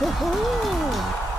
ほほー。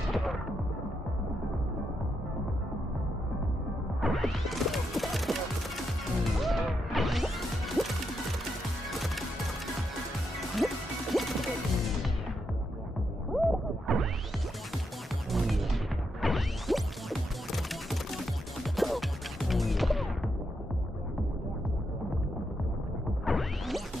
What?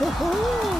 ほほー